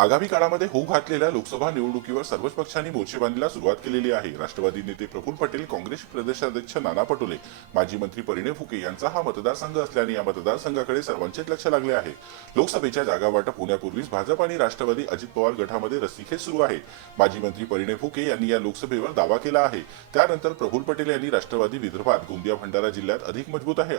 आगामी काळामध्ये होऊ घातलेल्या लोकसभा निवडणुकीवर सर्वच पक्षांनी मोर्चे बांधणीला सुरुवात केलेली आहे. राष्ट्रवादी नेते प्रफुल्ल पटेल काँग्रेस प्रदेशाध्यक्ष नाना पटोले माजी मंत्री परिणय फुके यांचा हा मतदारसंघ असल्याने या मतदारसंघाकडे सर्वांचेच लक्ष लागले आहे. लोकसभेच्या जागा वाटप होण्यापूर्वीच भाजप आणि राष्ट्रवादी अजित पवार गटामध्ये रस्सीखेच सुरू आहे माजी मंत्री परिणय फुके यांनी या लोकसभेवर दावा केला आहे. त्यानंतर प्रफुल्ल पटेल यांनी राष्ट्रवादी विदर्भात गोंदिया भंडारा जिल्ह्यात अधिक मजबूत आहे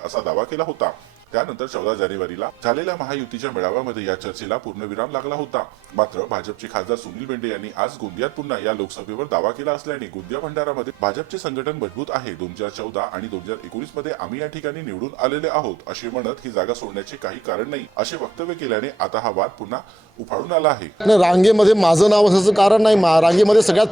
असा दावा केला होता. त्यानंतर चौदा जानेवारीला झालेल्या महायुतीच्या मेळाव्यामध्ये या चर्चेला पूर्णविराम लागला होता. मात्र भाजपचे खासदार सुनील बेंडे यांनी आज गोंदियात पुन्हा या लोकसभेवर दावा केला असल्याने गोंदिया भंडारामध्ये भाजपचे संघटन मजबूत आहे. दोन हजार चौदा आणि दोन हजार एकोणीसमध्ये आम्ही या ठिकाणी निवडून आलेले आहोत असे म्हणत ही जागा सोडण्याचे काही कारण नाही असे वक्तव्य केल्याने आता हा वाद पुन्हा उफाळून आला आहे. रांगेमध्ये माझं नाव असायचं कारण नाही. रांगेमध्ये सगळ्यात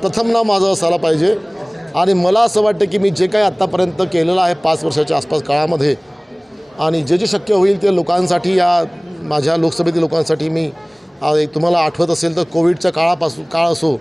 प्रथम नाव माझं असायला पाहिजे. आणि मला असं वाटतं की मी जे काही आत्तापर्यंत केलेलं आहे पाच वर्षाच्या आसपास काळामध्ये आणि जे जे शक्य होईल ते लोकांसाठी या माझ्या लोकसभेतील लोकांसाठी मी तुम्हाला आठवत असेल तर कोविडच्या काळापासून काळ असो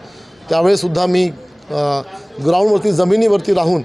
त्यावेळेसुद्धा मी ग्राउंडवरती जमिनीवरती राहून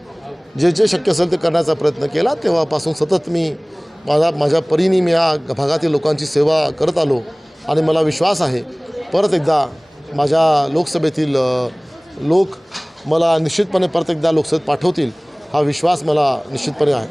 जे जे शक्य असेल ते करण्याचा प्रयत्न केला. तेव्हापासून सतत मी माझा माझ्या परीने मी या भागातील लोकांची सेवा करत आलो आणि मला विश्वास आहे. परत एकदा माझ्या लोकसभेतील लोक मला निश्चितपणे परत एकदा लोकसभेत पाठवतील हा विश्वास मला निश्चितपणे आहे.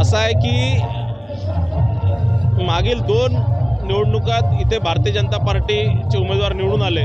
असं आहे की मागील दोन निवडणुकात इथे भारतीय जनता पार्टीचे उमेदवार निवडून आले.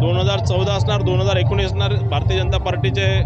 दोन हजार चौदा असणार दोन हजार एकोणीस असणार भारतीय जनता पार्टीचे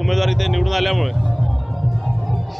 उमेदवार इथे निवडून आल्यामुळे.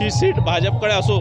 ही सीट भाजपकडे असो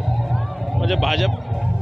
म्हणजे भाजप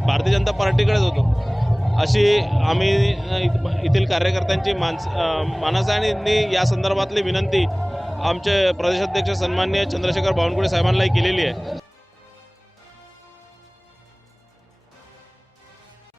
भारतीय जनता पार्टीकडेच होतो. अशी आम्ही इथ- येथील कार्यकर्त्यांची मानस अ, मानस आहे आणि या संदर्भातली विनंती आमचे प्रदेशाध्यक्ष सन्माननीय चंद्रशेखर बावनकुळे साहेबांनाही केलेली आहे.